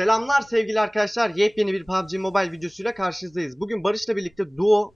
Selamlar sevgili arkadaşlar. Yepyeni bir PUBG Mobile videosuyla karşınızdayız. Bugün Barış'la birlikte duo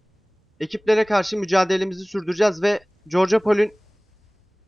ekiplere karşı mücadelemizi sürdüreceğiz ve Georgia Paul'ün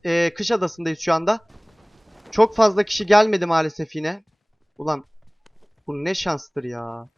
eee kış adasındayız şu anda. Çok fazla kişi gelmedi maalesef yine. Ulan bu ne şanstır ya.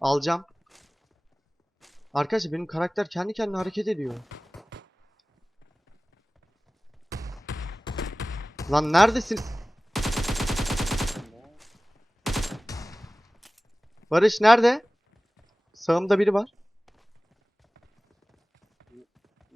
Alacağım. Arkadaşlar benim karakter kendi kendine hareket ediyor. Lan neredesin? Barış nerede? Sağımda biri var.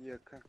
Yakın.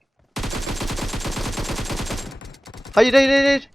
Hayır hayır hayır hayır.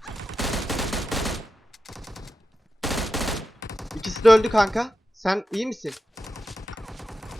İkisi de öldü kanka. Sen iyi misin?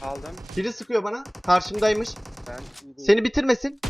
Aldım. Biri sıkıyor bana. Karşımdaymış. Ben iyi değilim. Seni bitirmesin.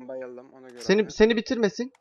Ben bayıldım ona göre. Seni seni bitirmesin.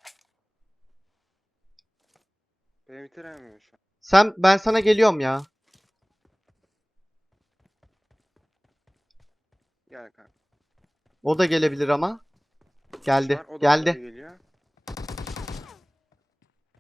Beni bitiremiyor şu an. Sen ben sana geliyorum ya. Gel kanka. O da gelebilir ama. Geldi. Var, Geldi.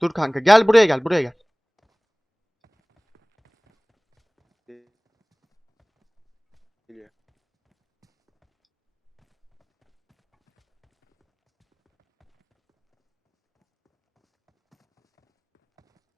Dur kanka. Gel buraya gel. Buraya gel. Geliyor.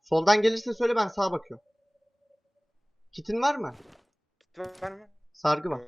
Soldan gelirse söyle ben sağa bakıyorum. Kitin var mı? Kit var mı? Sargı var.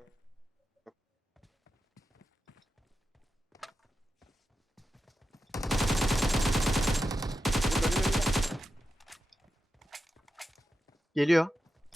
Geliyor.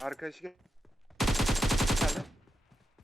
Arkadaşı gel. Geldi.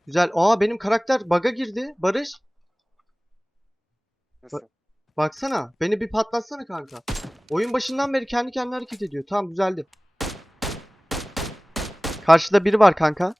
Güzel. Aa benim karakter bug'a girdi. Barış. Nasıl? Baksana. Beni bir patlatsana kanka. Oyun başından beri kendi kendine hareket ediyor. Tamam düzeldi. Karşıda biri var kanka.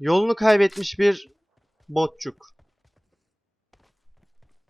Yolunu kaybetmiş bir botçuk.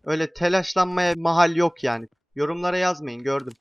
Öyle telaşlanmaya mahal yok yani. Yorumlara yazmayın gördüm.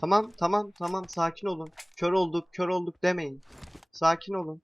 Tamam tamam tamam sakin olun. Kör olduk kör olduk demeyin. Sakin olun.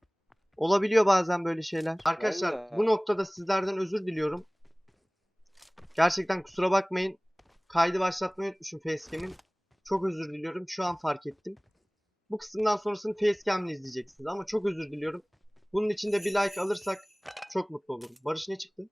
Olabiliyor bazen böyle şeyler. Arkadaşlar Vallahi. bu noktada sizlerden özür diliyorum. Gerçekten kusura bakmayın. Kaydı başlatmayı unutmuşum facecam'in. Çok özür diliyorum. Şu an fark ettim. Bu kısımdan sonrasını facecam'le izleyeceksiniz ama çok özür diliyorum. Bunun için de bir like alırsak çok mutlu olurum. Barış ne çıktı?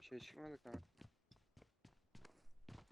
Bir şey çıkmadı kanka.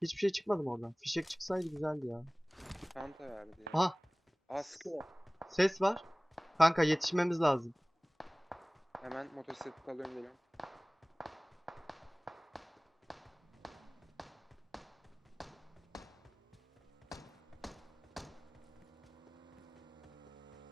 Hiçbir şey çıkmadı mı oradan? Fişek çıksaydı güzeldi ya. Çanta verdi ya. Aha Askı var. Ses var. Kanka yetişmemiz lazım. Hemen motosiklet alıyorum geliyorum.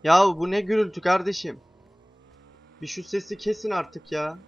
Ya bu ne gürültü kardeşim? Bir şu sesi kesin artık ya.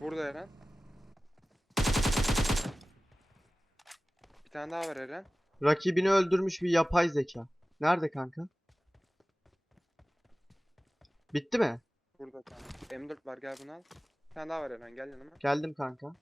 Burada Eren. Bir tane daha var Eren. Rakibini öldürmüş bir yapay zeka. Nerede kanka? Bitti mi? Burada kanka. M4 var gel bunu al. Bir tane daha var Eren gel yanıma. Geldim kanka.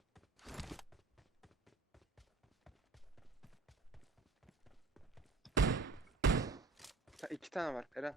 Ta iki tane var Eren.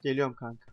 Geliyorum kanka.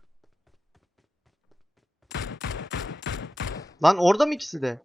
Lan orada mı ikisi de?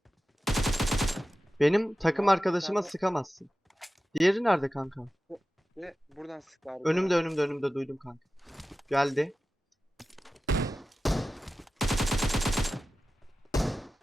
Benim takım arkadaşıma sıkamazsın. Diğeri nerede kanka? Ve buradan sıktı abi. Önümde önümde önümde duydum kanka. Geldi.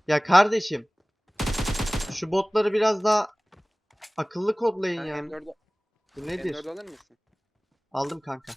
Ya kardeşim. Şu botları biraz daha akıllı kodlayın Sen yani. M4'ü Bu nedir? M4'ü alır mısın? Aldım kanka.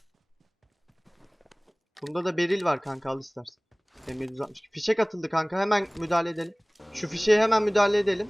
Bunda da beril var kanka al istersen. M762. Fişek atıldı kanka hemen müdahale edelim. Şu fişeğe hemen müdahale edelim.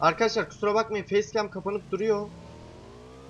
Arkadaşlar kusura bakmayın facecam kapanıp duruyor.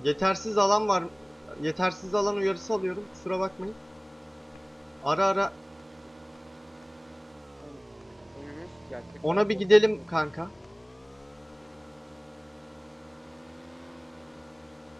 Yetersiz alan var. Yetersiz alan uyarısı alıyorum. Kusura bakmayın. Ara ara ona bir gidelim kanka.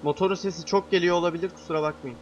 Motorun sesi çok geliyor olabilir kusura bakmayın.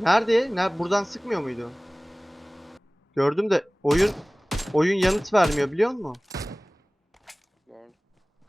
Nerede? Ner buradan sıkmıyor muydu? Gördüm de oyun Oyun yanıt vermiyor biliyor musun?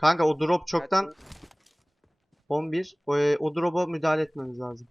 Kanka o drop çoktan yıl? 11. O, e, o drop'a müdahale etmemiz lazım.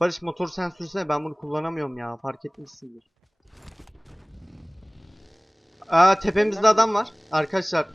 Barış motor sen sürsene ben bunu kullanamıyorum ya fark etmişsindir. Aa tepemizde adam var. Arkadaşlar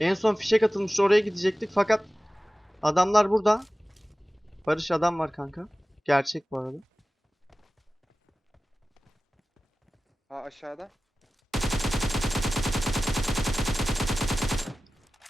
en son fişek atılmıştı oraya gidecektik fakat adamlar burada. Barış adam var kanka. Gerçek bu arada. Ha aşağıda.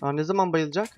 Aa, ne zaman bayılacak?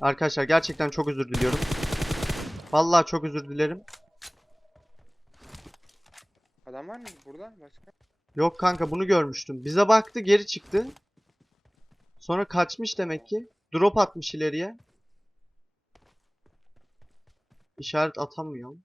Arkadaşlar gerçekten çok özür diliyorum. Vallahi çok özür dilerim. Adam var mı burada başka? Yok kanka bunu görmüştüm. Bize baktı geri çıktı. Sonra kaçmış demek ki. Drop atmış ileriye. İşaret atamıyorum.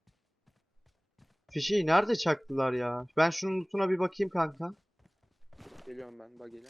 Fişeği nerede çaktılar ya? Ben şunun lootuna bir bakayım kanka. Geliyorum ben bagiyle.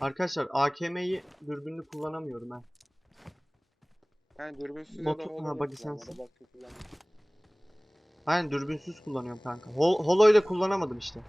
Arkadaşlar AKM'yi dürbünlü kullanamıyorum ben. Yani dürbünsüz Motor- da ha, kullanmadı, sensin. kullanmadı. Aynen dürbünsüz kullanıyorum kanka. Hol Holo ile kullanamadım işte.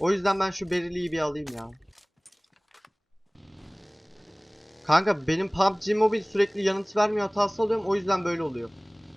O yüzden ben şu beriliği bir alayım ya. Kanka benim PUBG Mobile sürekli yanıt vermiyor hatası alıyorum. O yüzden böyle oluyor.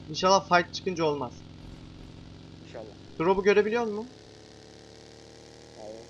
İnşallah fight çıkınca olmaz. İnşallah. Drop'u görebiliyor musun?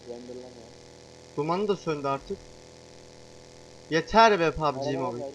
Renderlama. Dumanı da söndü artık. Yeter be PUBG Araba Mobile.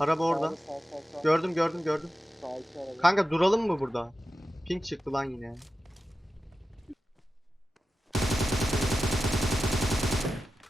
Araba orada. Sağda, Sağ sağ sağ. Gördüm gördüm gördüm. Sağ iki araba. Kanka duralım mı burada? Pink çıktı lan yine.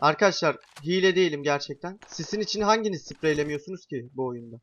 Arkadaşlar hile değilim gerçekten. Sisin için hanginiz spreylemiyorsunuz ki bu oyunda?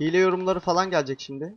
Hile yorumları falan gelecek şimdi.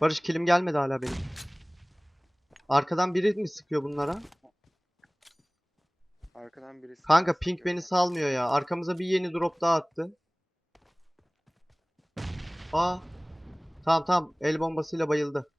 Barış kilim gelmedi hala benim. Arkadan biri mi sıkıyor bunlara? Arkadan birisi. Kanka pink beni salmıyor ya. Arkamıza bir yeni drop daha attı. Aa. Tamam tamam. El bombasıyla bayıldı.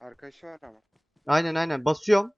Arkadaşı var ama. Aynen aynen. Basıyorum.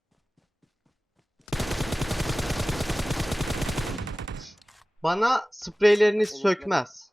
Bana spreyleriniz Olur, sökmez.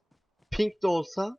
Pink de olsa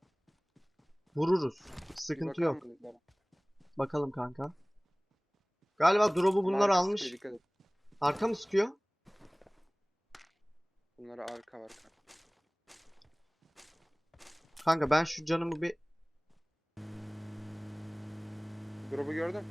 vururuz. Sıkıntı yok. bulutlara. Bakalım kanka. Galiba drop'u bunlar Marka almış. sıkıyor, dikkat et. Arka mı sıkıyor? Bunlara arka var kanka. Kanka ben şu canımı bir Drop'u gördün.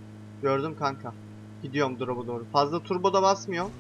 gördüm kanka. Gidiyorum drop'a doğru. Fazla turbo da basmıyor.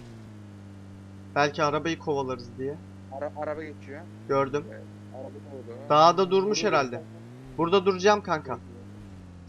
Belki arabayı kovalarız diye. Ara araba geçiyor. Gördüm. Araba oldu. Dağda durmuş herhalde. Burada duracağım kanka.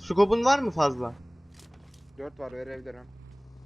Skobun var mı fazla? 4 var verebilirim.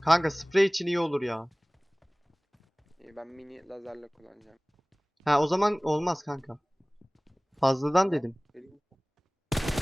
Kanka sprey için iyi olur ya. İyi, ben mini lazerle kullanacağım. Ha o zaman olmaz kanka. Fazladan dedim.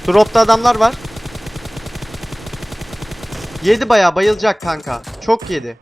Dropta adamlar var. Yedi bayağı bayılacak kanka. Çok yedi.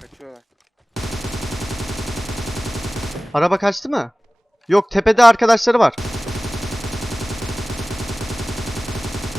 Kaçıyorlar. Araba kaçtı mı? Yok tepede arkadaşları var.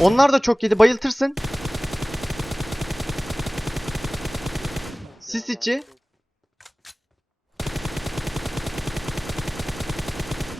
Onlar da çok yedi. Bayıltırsın. Sis içi.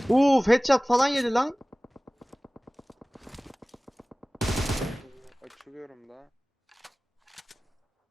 Uf headshot falan yedi lan. Açılıyorum da.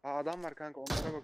Ha adam var kanka onlara bak.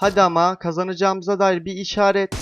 Hadi ama kazanacağımıza dair bir işaret.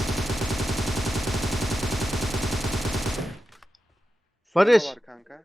Barış. var kanka.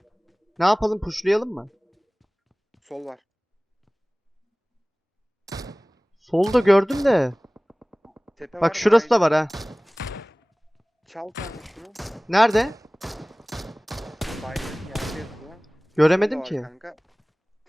Ne yapalım pushlayalım mı? Sol var. Solda gördüm de. Tepe var Bak şurası da var ha. Çal kanka şunu. Nerede? Baygın yerde yatıyor. Göremedim Solda var ki. Kanka.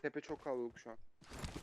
Tepe çok kalabalık şu an.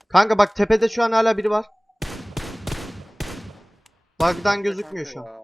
Kanka bak tepede şu an hala biri var. Bug'dan Kanka gözükmüyor şu an. ya.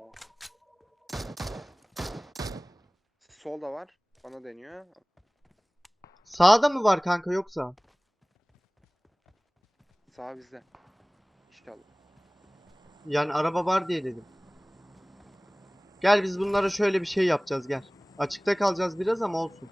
Sol da var. Bana deniyor. Sağda mı var kanka yoksa? Sağ bizde. İnşallah. Yani araba var diye dedim. Gel biz bunlara şöyle bir şey yapacağız gel. Açıkta kalacağız biraz ama olsun.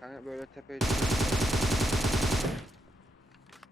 Kanka böyle tepeye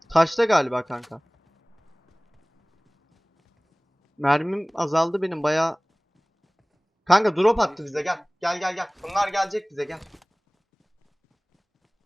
Taşta galiba kanka. Mermim azaldı benim bayağı. Kanka drop attı bize gel. Gel gel gel. Bunlar gelecek bize gel.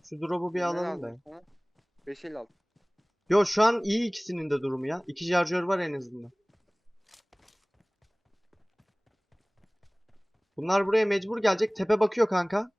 Şu drop'u bir alalım be. 556. Yo şu an iyi ikisinin de durumu ya. İki şarjör var en azından. Bunlar buraya mecbur gelecek. Tepe bakıyor kanka.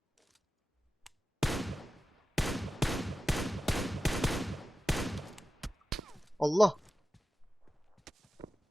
Allah.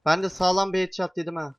Ben de sağlam bir headshot dedim ha.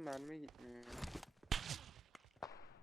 Mermi gitmiyor.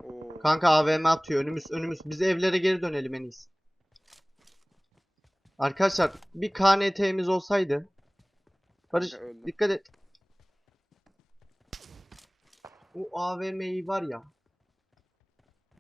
Oo. Kanka AVM atıyor. Önümüz önümüz. Biz evlere geri dönelim en iyisi. Arkadaşlar bir KNT'miz olsaydı. Barış Kanka öldüm. dikkat et. O AVM'yi var ya.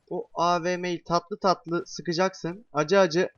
O AVM'yi tatlı tatlı sıkacaksın. Acı acı.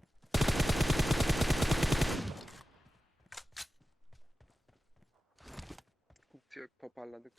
Yok toparladık.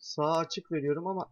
Sağa açık veriyorum ama.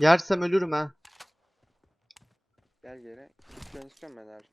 Yersem ölürüm ha. Gel geri. Kitlen istiyorum ben her.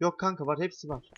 Yok kanka var hepsi var.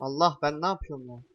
Allah ben ne yapıyorum ya?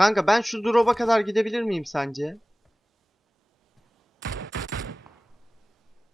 Kanka ben şu drop'a kadar gidebilir miyim sence?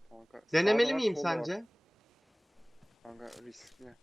Kanka. Denemeli var, miyim solda var. sence? Kanka riskli.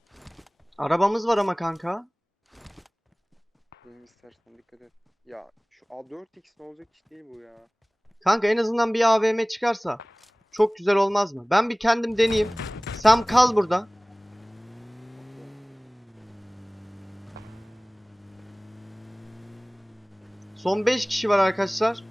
Arabamız var ama kanka. Benim istersen dikkat et. Ya şu A4X ne olacak iş değil bu ya. Kanka en azından bir AVM çıkarsa çok güzel olmaz mı? Ben bir kendim deneyeyim. Sen kal burada. Son 5 kişi var arkadaşlar.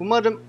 Umarım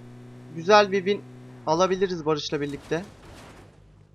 güzel bir win alabiliriz Barış'la birlikte.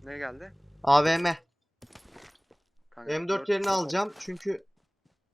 Ne geldi? AVM. Kanka, M4 dört yerini alacağım çünkü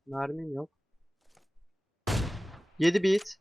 mermim yok. 7 bit.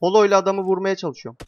Holo ile adamı vurmaya çalışıyorum.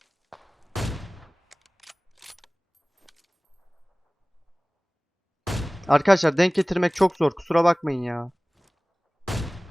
Arkadaşlar denk getirmek çok zor. Kusura bakmayın ya.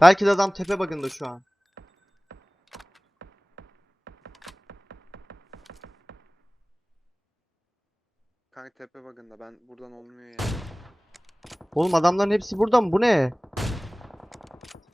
Belki de adam tepe bagında şu an. Kanka tepe bakında ben buradan olmuyor ya. Oğlum adamların hepsi burada mı? Bu ne?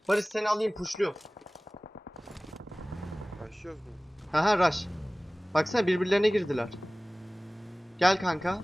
Barış seni alayım pushluyor. Başlıyoruz mu? Haha rush. Baksana birbirlerine girdiler. Gel kanka.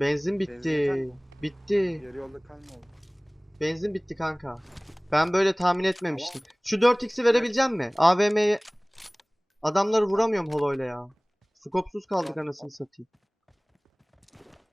Benzin bitti. Benzin Bitti. Yarı yolda kalma oldu. Benzin bitti kanka. Ben böyle tahmin etmemiştim. Şu 4x'i verebileceğim mi? AVM'ye adamları vuramıyorum holoyla ya. Skopsuz kaldık anasını satayım.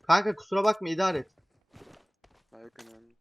Kanka kusura bakma idare et. Önemli.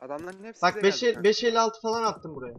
Adamların hepsi Bak bize 5 geldi kanka. 556 falan attım buraya.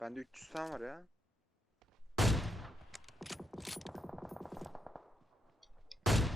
Bende 300 tane var ya.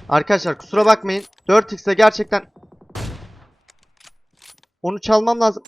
Arkadaşlar kusura bakmayın. 4x'e gerçekten onu çalmam lazım.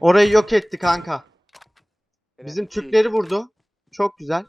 Orayı yok etti kanka. Bizim Türkleri vurdu. Çok güzel.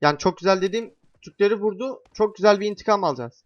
Yani çok güzel dediğim Türkleri vurdu. Çok güzel bir intikam alacağız.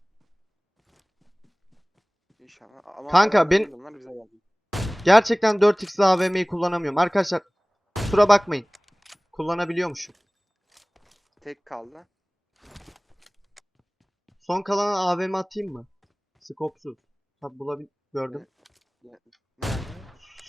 İnşallah. Ama Kanka, ben-. Gerçekten 4x'li AVM'yi kullanamıyorum. Arkadaşlar kusura bakmayın. Kullanabiliyormuşum. Tek kaldı. Son kalan AVM atayım mı? Skopsuz. Tabi bulabil gördüm. Nerede?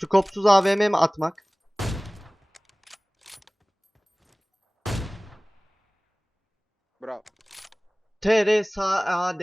Skopsuz AVM mi atmak? Bravo. TR Saad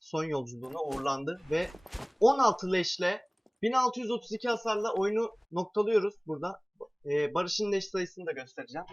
son yolculuğuna uğurlandı ve 16 leşle 1632 hasarla oyunu noktalıyoruz burada. Ee, Barış'ın leş sayısını da göstereceğim.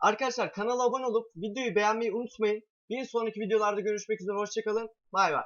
Arkadaşlar kanala abone olup videoyu beğenmeyi unutmayın. Bir sonraki videolarda görüşmek üzere hoşçakalın. Bay bay.